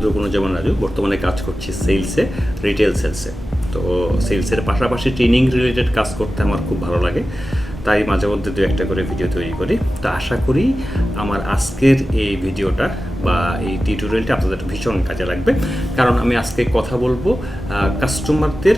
মোহাম্মদ রুকনুজ্জামান রাজু, বর্তমানে কাজ করছি সেলসে রিটেল সেলসে তো সেলসের পাশাপাশি ট্রেনিং রিলেটেড কাজ করতে আমার খুব ভালো লাগে। তাই মাঝে মধ্যে দু একটা করে ভিডিও তৈরি করি। তো আশা করি আমার আজকের এই ভিডিওটা বা এই টিউটোরিয়ালটা আপনাদের ভীষণ কাজে লাগবে। কারণ আমি আজকে কথা বলব কাস্টমারদের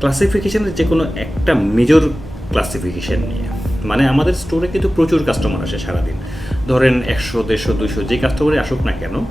ক্লাসিফিকেশনের যে কোনো একটা মেজর ক্লাসিফিকেশন নিয়ে। মানে আমাদের স্টোরে কিন্তু প্রচুর কাস্টমার আসে সারাদিন। ধরেন একশো, দেড়শো দুশো যে কাস্টমারই আসুক না কেন,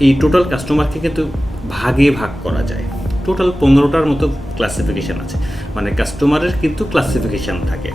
এই টোটাল কাস্টমারকে কিন্তু ভাগে ভাগ করা যায়। টোটাল পনেরোটার মতো ক্লাসিফিকেশান আছে। মানে কাস্টমারের কিন্তু ক্লাসিফিকেশান থাকে।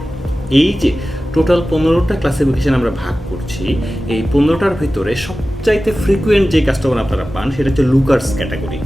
এই যে টোটাল পনেরোটা ক্লাসিফিকেশান আমরা ভাগ করছি, এই পনেরোটার ভিতরে সবচাইতে ফ্রিকুয়েন্ট যে কাস্টমার আপনারা পান, সেটা হচ্ছে লুকার্স ক্যাটাগরি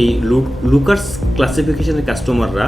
এই লুকার্স ক্লাসিফিকেশনের কাস্টমাররা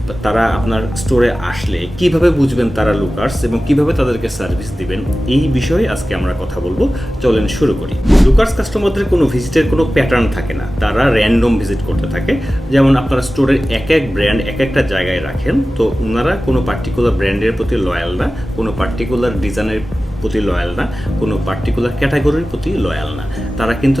তারা আপনার স্টোরে আসলে কীভাবে বুঝবেন তারা লুকার্স এবং কীভাবে তাদেরকে সার্ভিস দিবেন, এই বিষয়ে আজকে আমরা কথা বলব। চলেন শুরু করি। লুকার্স কাস্টমারদের কোনো ভিজিটের কোনো প্যাটার্ন থাকে না। তারা র্যান্ডম ভিজিট করতে থাকে। যেমন আপনারা স্টোরের এক এক ব্র্যান্ড এক একটা জায়গায় রাখেন, তো ওনারা কোনো পার্টিকুলার ব্র্যান্ডের প্রতি লয়াল না, কোনো পার্টিকুলার ডিজাইনের প্রতি লয়াল না, কোনো পার্টিকুলার ক্যাটাগরির প্রতি লয়াল না। তারা কিন্তু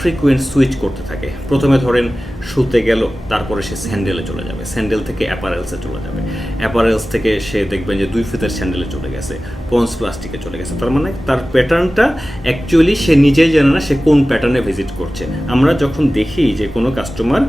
ফ্রিকুয়েন্ট সুইচ করতে থাকে। প্রথমে ধরেন, শুতে গেল, তারপরে সে স্যান্ডেলে চলে যাবে। স্যান্ডেল থেকে অ্যাপারেলসে চলে যাবে। অ্যাপারেলস থেকে সে দেখবেন যে দুই ফিতের স্যান্ডেলে চলে গেছে পন্স প্লাস্টিকে চলে গেছে। তার মানে তার প্যাটার্নটা অ্যাকচুয়ালি সে নিজেই জানে না সে কোন প্যাটার্নে ভিজিট করছে। আমরা যখন দেখি যে কোনো কাস্টমার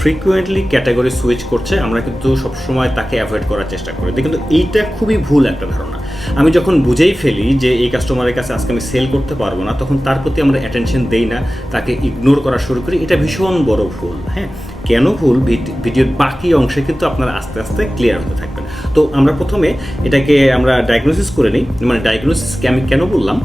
ফ্রিকুয়েন্টলি ক্যাটাগরি সুইচ করছে, আমরা কিন্তু সবসময় তাকে অ্যাভয়েড করার চেষ্টা করি। কিন্তু এইটা খুবই ভুল একটা ধারণা। আমি যখন বুঝেই ফেলি যে এই কাস্টমারের কাছে আজকে আমি সেল করতে পারব না, তখন তার প্রতি আমরা অ্যাটেনশন দেই না, তাকে ইগনোর করা শুরু করি। এটা ভীষণ বড় ভুল হ্যাঁ? কেন ভুল? ভিডিওর বাকি অংশে কিন্তু আপনারা আস্তে আস্তে ক্লিয়ার হতে থাকবেন তো আমরা প্রথমে এটাকে আমরা ডায়াগনোসিস করে নিই। মানে ডায়াগনোসিসকে আমি কেন বললাম?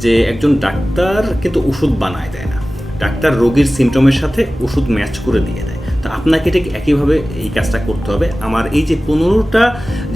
যে একজন ডাক্তার কিন্তু ওষুধ বানায় দেয় না। ডাক্তার রোগীর সিমটমের সাথে ওষুধ ম্যাচ করে দিয়ে দেয়। তো আপনাকে ঠিক একইভাবে এই কাজটা করতে হবে। আমার এই যে পনেরোটা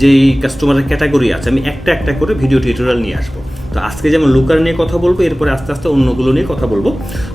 যে কাস্টমারের ক্যাটাগরি আছে, আমি একটা একটা করে ভিডিও টিউটোরিয়াল নিয়ে আসব। তো আজকে যেমন লুকার নিয়ে কথা বলব, এরপরে আস্তে আস্তে অন্যগুলো নিয়ে কথা বলব।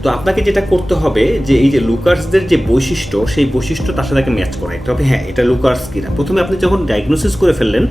তো আপনাকে যেটা করতে হবে যে এই যে লুকার্সদের যে বৈশিষ্ট্য, সেই বৈশিষ্ট্য তার সাথে ম্যাচ করা হবে হ্যাঁ এটা লুকার্স কিনা? প্রথমে আপনি যখন ডায়াগনোসিস করে ফেললেন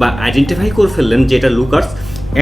বা আইডেন্টিফাই করে ফেললেন যে এটা লুকার্স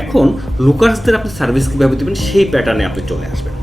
এখন লুকার্সদের আপনি সার্ভিস কীভাবে দেবেন, সেই প্যাটার্নে আপনি চলে আসবেন।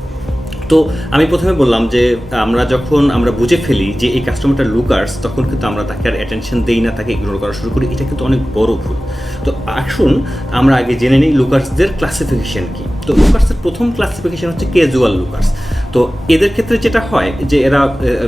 তো আমি প্রথমে বললাম যে, আমরা যখন আমরা বুঝে ফেলি যে এই কাস্টমারটা লুকার্স তখন কিন্তু আমরা তাকে আর অ্যাটেনশন দেই না, তাকে ইগনোর করা শুরু করি। এটা কিন্তু অনেক বড় ভুল। তো আসুন, আমরা আগে জেনে নিই লুকার্সদের ক্লাসিফিকেশন কি। তো লুকার্সের প্রথম ক্লাসিফিকেশন হচ্ছে ক্যাজুয়াল লুকার্স তো এদের ক্ষেত্রে যেটা হয় যে, এরা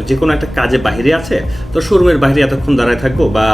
যে কোনো একটা কাজে বাহিরে আছে, তো শোরুমের বাইরে এতক্ষণ দাঁড়ায় থাকব বা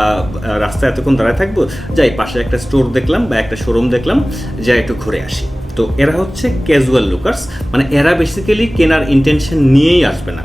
রাস্তায় এতক্ষণ দাঁড়ায় থাকব, যাই পাশে একটা স্টোর দেখলাম বা একটা শোরুম দেখলাম, যাই একটু ঘুরে আসি। তো এরা হচ্ছে ক্যাজুয়াল লুকার্স মানে এরা বেসিক্যালি কেনার ইন্টেনশন নিয়েই আসবে না।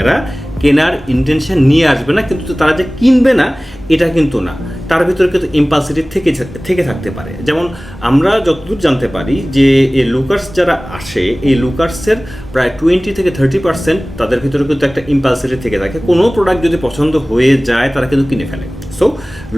এরা কেনার ইন্টেনশন নিয়ে আসবে না, কিন্তু তারা যে কিনবে না, এটা কিন্তু না। তার ভিতরে কিন্তু ইম্পালসিটি থেকে থেকে থাকতে পারে। যেমন আমরা যতদূর জানতে পারি যে এই লুকার্স যারা আসে, এই লুকার্সের প্রায় টোয়েন্টি থেকে থার্টি পার্সেন্ট তাদের ভিতরে কিন্তু একটা ইম্পালসিটি থেকে থাকে। কোনো প্রোডাক্ট যদি পছন্দ হয়ে যায়, তারা কিন্তু কিনে ফেলে। সো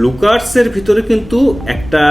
লুকার্সের ভিতরে কিন্তু একটা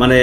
মানে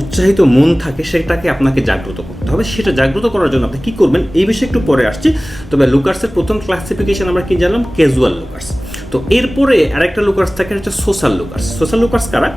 উৎসাহিত মন থাকে, সেটাকে আপনাকে জাগ্রত করতে হবে। সেটা জাগ্রত করার জন্য আপনি কী করবেন? এই বিষয়ে একটু পরে আসছি। তবে লুকার্সের প্রথম ক্লাসিফিকেশন আমরা কি জানলাম? Casual lookers. তো এরপরে আরেকটা লুকার্স থাকে হচ্ছে সোশ্যাল লুকার্স। সোশ্যাল লুকার্স কারা?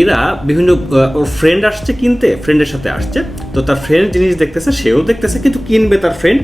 এরা বিভিন্ন ওর ফ্রেন্ড আসছে কিনতে ফ্রেন্ডের সাথে আসছে। তো তার ফ্রেন্ড জিনিস দেখতেছে, সেও দেখতেছে, কিন্তু কিনবে তার ফ্রেন্ড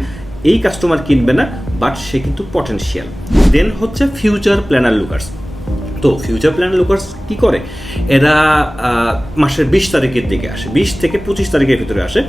এই কাস্টমার কিনবে না বাট সে কিন্তু পটেনশিয়াল দেন হচ্ছে ফিউচার প্ল্যানার লুকার্স। তো ফিউচার প্ল্যান লোকার্স কী করে? এরা মাসের বিশ তারিখের দিকে আসে, বিশ থেকে পঁচিশ তারিখের ভিতরে আসে।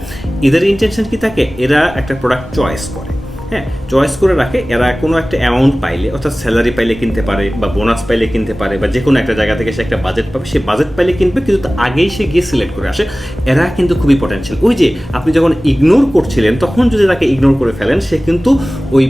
এদের ইন্টেনশন কি থাকে? এরা একটা প্রোডাক্ট চয়েস করে। হ্যাঁ চয়েস করে রাখে। এরা কোনো একটা অ্যামাউন্ট পাইলে, অর্থাৎ স্যালারি পাইলে কিনতে পারে বা বোনাস পাইলে কিনতে পারে বা যে কোনো একটা জায়গা থেকে সে একটা বাজেট পাবে, সে বাজেট পাইলে কিনবে, কিন্তু আগেই সে গিয়ে সিলেক্ট করে আসে। এরা কিন্তু খুবই পটেন্সিয়াল ওই যে আপনি যখন ইগনোর করছিলেন, তখন যদি তাকে ইগনোর করে ফেলেন, সে কিন্তু ওই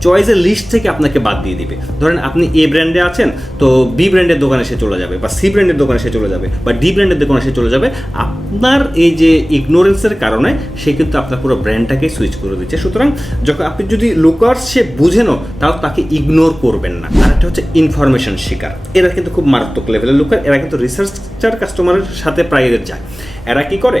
চয়েসের লিস্ট থেকে আপনাকে বাদ দিয়ে দিবে। ধরেন আপনি এ ব্র্যান্ডে আছেন, তো বি ব্র্যান্ডের দোকানে সে চলে যাবে বা সি ব্র্যান্ডের দোকানে সে চলে যাবে বা ডি ব্র্যান্ডের দোকানে সে চলে যাবে। আপনার এই যে ইগনোরেন্সের কারণে সে কিন্তু আপনার পুরো ব্র্যান্ডটাকে সুইচ করে দিচ্ছে। সুতরাং যখন আপনি যদি লুকার্স সে বুঝেনও তাও তাকে ইগনোর করবেন না। আর একটা হচ্ছে ইনফরমেশন শিকার। এরা কিন্তু খুব মারাত্মক লেভেলের লুকার এরা কিন্তু রিসার্চার কাস্টমারের সাথে প্রায় এদের যায়। এরা কি করে?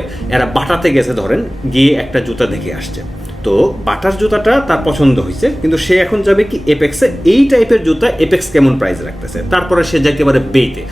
এরা বাটাতে গেছে, ধরেন, গিয়ে একটা জুতা দেখে আসছে। তো বাটার জুতাটা তার পছন্দ হয়েছে, কিন্তু সে এখন যাবে কি এপেক্সে এই টাইপের জুতা এপেক্স কেমন প্রাইস রাখতেছে? তারপরে সে যাকে একেবারে বেতে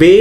বে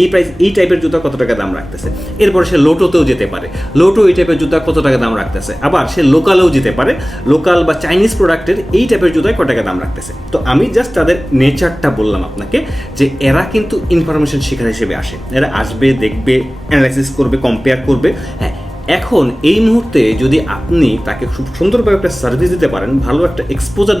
এই প্রাইস এই টাইপের জুতা কত টাকা দাম রাখতেছে? এরপরে সে লোটোতেও যেতে পারে। লোটো এই টাইপের জুতা কত টাকা দাম রাখতেছে? আবার সে লোকালেও যেতে পারে। লোকাল বা চাইনিজ প্রোডাক্টের এই টাইপের জুতায় কত টাকা দাম রাখতেছে? তো আমি জাস্ট তাদের নেচারটা বললাম আপনাকে যে এরা কিন্তু ইনফরমেশন শেখার হিসেবে আসে। এরা আসবে, দেখবে অ্যানালাইসিস করবে কম্পেয়ার করবে। হ্যাঁ এখন এই মুহূর্তে যদি আপনি তাকে খুব সুন্দরভাবে একটা সার্ভিস দিতে পারেন, ভালো একটা এক্সপোজার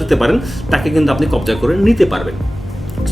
দিতে পারেন, তাকে কিন্তু আপনি কবজা করে নিতে পারবেন।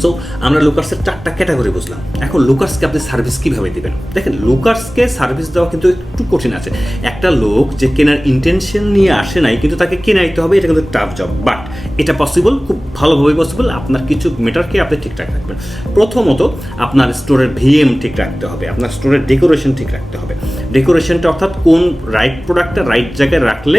সো আমরা লুকার্সের চারটা ক্যাটাগরি বুঝলাম। এখন লুকার্সকে আপনি সার্ভিস কীভাবে দিবেন? দেখেন লুকার্সকে সার্ভিস দেওয়া কিন্তু একটু কঠিন আছে। একটা লোক যে কেনার ইন্টেনশন নিয়ে আসে নাই, কিন্তু তাকে কিনে নিতে হবে, এটা কিন্তু টাফ জব বাট এটা পসিবল খুব ভালোভাবে পসিবল আপনার কিছু মেটারকে আপনি ঠিকঠাক রাখবেন। প্রথমত, আপনার স্টোরের ভিএম ঠিক রাখতে হবে, আপনার স্টোরের ডেকোরেশন ঠিক রাখতে হবে। ডেকোরেশনটা অর্থাৎ কোন রাইট প্রোডাক্টটা রাইট জায়গায় রাখলে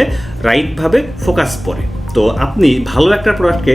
রাইটভাবে ফোকাস পড়ে। তো আপনি ভালো একটা প্রোডাক্টকে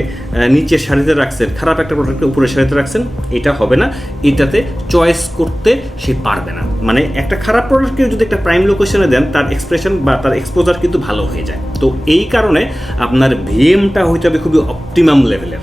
নিচের সারিতে রাখছেন, খারাপ একটা প্রোডাক্টকে উপরের সারিতে রাখছেন, এটা হবে না। এটাতে চয়েস করতে সে পারবে না। মানে একটা খারাপ প্রোডাক্টকে যদি একটা প্রাইম লোকেশনে দেন, তার এক্সপ্রেশন বা তার এক্সপোজার কিন্তু ভালো হয়ে যায়। তো এই কারণে আপনার ভিএমটা হইতে হবে খুবই অপটিমাম লেভেলের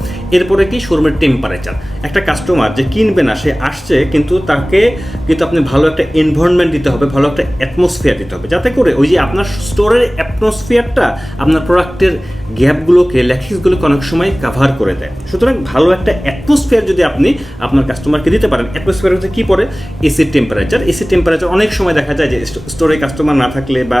এরপরে কি শোরুমের টেম্পারেচার একটা কাস্টমার যে কিনবে না, সে আসছে, কিন্তু তাকে, কিন্তু আপনি ভালো একটা এনভায়রনমেন্ট দিতে হবে, ভালো একটা অ্যাটমসফিয়ার দিতে হবে। যাতে করে ওই যে আপনার স্টোরের অ্যাটমসফিয়ারটা আপনার প্রোডাক্টের গ্যাপগুলোকে ল্যাকিংসগুলোকে অনেক সময় কাভার করে দেয়। সুতরাং ভালো একটা অ্যাটমসফিয়ার যদি আপনি আপনার কাস্টমারকে দিতে পারেন অ্যাটমসফিয়ার হচ্ছে কী পড়ে এসির টেম্পারেচার এসির টেম্পারেচার অনেক সময় দেখা যায় যে স্টোরে কাস্টমার না থাকলে বা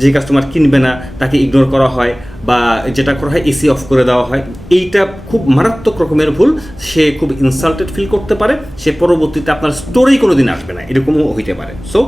যে কাস্টমার কিনবে না, তাকে ইগনোর করা হয়। বা যেটা করা হয় এসি অফ করে দেওয়া হয়। এইটা খুব মারাত্মক রকমের ভুল। সে খুব ইনসাল্টেড ফিল করতে পারে। সে পরবর্তীতে আপনার স্টোরেই কোনো দিন আসবে না। এরকমও হইতে পারে। সো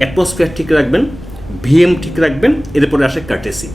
অ্যাটমসফিয়ার ঠিক রাখবেন ভিএম ঠিক রাখবেন, এরপরে আসে কার্টেসি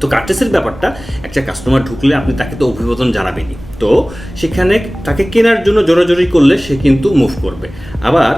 তো কার্টেসের ব্যাপারটা, একটা কাস্টমার ঢুকলে আপনি তাকে তো অভিবাদন জানাবেনই। তো সেখানে তাকে কেনার জন্য জোরাজোরি করলে সে কিন্তু মুভ করবে। আবার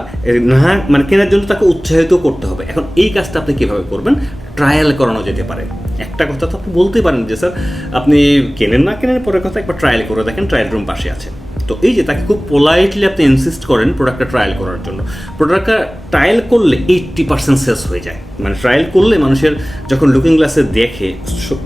না মানে কেনার জন্য তাকে উৎসাহিত করতে হবে। এখন এই কাজটা আপনি কীভাবে করবেন? ট্রায়াল করানো যেতে পারে। একটা কথা তো আপনি বলতেই পারেন যে, স্যার, আপনি কেনেন না কেনেন পরের কথা একবার ট্রায়াল করে দেখেন ট্রায়াল রুম পাশে আছে। তো এই যে, তাকে খুব পোলাইটলি আপনি ইনসিস্ট করেন প্রোডাক্টটা ট্রায়াল করার জন্য। প্রোডাক্টটা ট্রায়াল করলে এইট্টি পার্সেন্ট সেলস হয়ে যায়। মানে ট্রায়াল করলে মানুষের যখন লুকিং গ্লাসে দেখে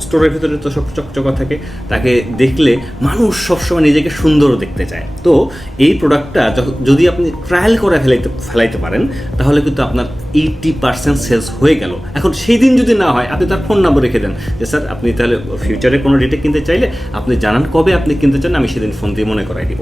স্টোরের ভিতরে তো সব চকচকা থাকে, তাকে দেখলে মানুষ সবসময় নিজেকে সুন্দর দেখতে চায়। তো এই প্রোডাক্টটা যদি আপনি ট্রায়াল করে ফেলাইতে ফেলাইতে পারেন, তাহলে কিন্তু আপনার এইট্টি পার্সেন্ট সেলস হয়ে গেল। এখন সেই দিন যদি না হয়, আপনি তার ফোন নাম্বার রেখে দেন যে, স্যার, আপনি তাহলে ফিউচারে কোনো ডেটে কিনতে চাইলে আপনি জানান কবে আপনি কিনতে চান, আমি সেদিন ফোন দিয়ে মনে করাই দিব।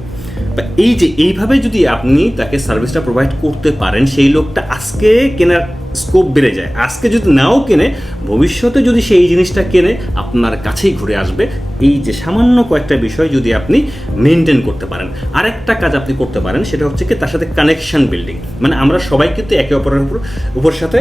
বা এই যে, এইভাবে যদি আপনি তাকে সার্ভিসটা প্রোভাইড করতে পারেন, সেই লোকটা আজকে কেনার স্কোপ বেড়ে যায়। আজকে যদি নাও কেনে, ভবিষ্যতে যদি সেই জিনিসটা কেনে, আপনার কাছেই ঘুরে আসবে। এই যে সামান্য কয়েকটা বিষয় যদি আপনি মেনটেন করতে পারেন, আরেকটা কাজ আপনি করতে পারেন, সেটা হচ্ছে কি তার সাথে কানেকশন বিল্ডিং মানে আমরা সবাই কিন্তু একে অপরের উপর উপর সাথে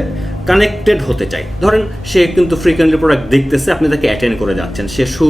কানেক্টেড হতে চাই। ধরেন সে কিন্তু ফ্রিকোয়েন্টলি প্রোডাক্ট দেখতেছে, আপনি তাকে অ্যাটেন্ড করে যাচ্ছেন। সে শু,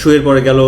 শুয়ের পরে গেল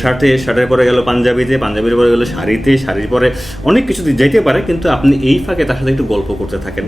শার্টে, শার্টের পরে গেল পাঞ্জাবিতে, পাঞ্জাবির পরে গেল শাড়িতে, শাড়ির পরে অনেক কিছু যেতে পারে, কিন্তু আপনি এই ফাঁকে তার সাথে একটু গল্প করতে থাকেন।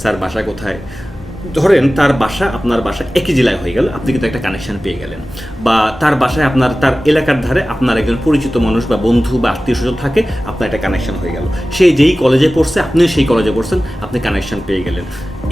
স্যার, বাসা কোথায়? ধরেন তার বাসা, আপনার বাসা একই জেলায় হয়ে গেল, আপনি কিন্তু একটা কানেকশন পেয়ে গেলেন। বা তার বাসায় আপনার, তার এলাকার ধারে আপনার একজন পরিচিত মানুষ বা বন্ধু বা আত্মীয় স্বজন থাকে, আপনার একটা কানেকশন হয়ে গেল। সে যেই কলেজে পড়ছে, আপনিও সেই কলেজে পড়ছেন, আপনি কানেকশন পেয়ে গেলেন।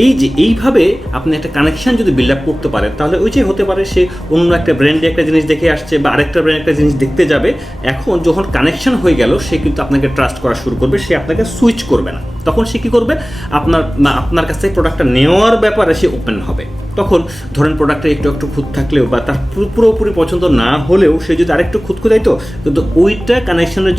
এই যে এইভাবে আপনি একটা কানেকশন যদি বিল্ড আপ করতে পারেন, তাহলে ওই যে হতে পারে সে অন্য একটা ব্র্যান্ডে একটা জিনিস দেখে আসছে বা আরেকটা ব্র্যান্ড একটা জিনিস দেখতে যাবে, এখন যখন কানেকশন হয়ে গেল, সে কিন্তু আপনাকে ট্রাস্ট করা শুরু করবে, সে আপনাকে সুইচ করবে না। তখন সে কী করবে? আপনার আপনার কাছ থেকে প্রোডাক্টটা নেওয়ার ব্যাপারে সে ওপেন হবে। তখন ধরেন প্রোডাক্টটা একটু একটু খুঁত থাকলেও বা তার পুরোপুরি পছন্দ না হলেও সে যদি আরেকটু খুঁত খুঁতাইতো কিন্তু ওইটা কানেকশনের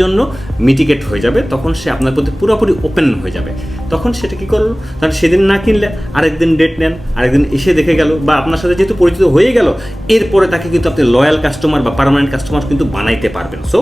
জন্য মিটিকেট হয়ে যাবে, তখন সে আপনার প্রতি পুরোপুরি ওপেন হয়ে যাবে। তখন সেটা কী করল? তাহলে সেদিন না কিনলে আরেকদিন ডেট নেন, আরেকদিন এসে দেখে গেল বা আপনার সাথে যেহেতু পরিচিত হয়ে গেল, এরপরে তাকে কিন্তু আপনি লয়াল কাস্টমার বা পার্মানেন্ট কাস্টমার কিন্তু বানাইতে পারবেন। সো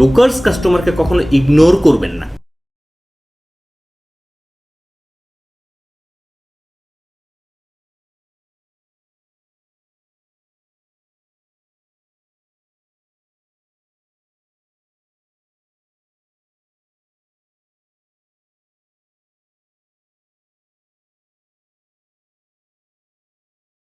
লোকালস কাস্টমারকে কখনো ইগনোর করবেন না।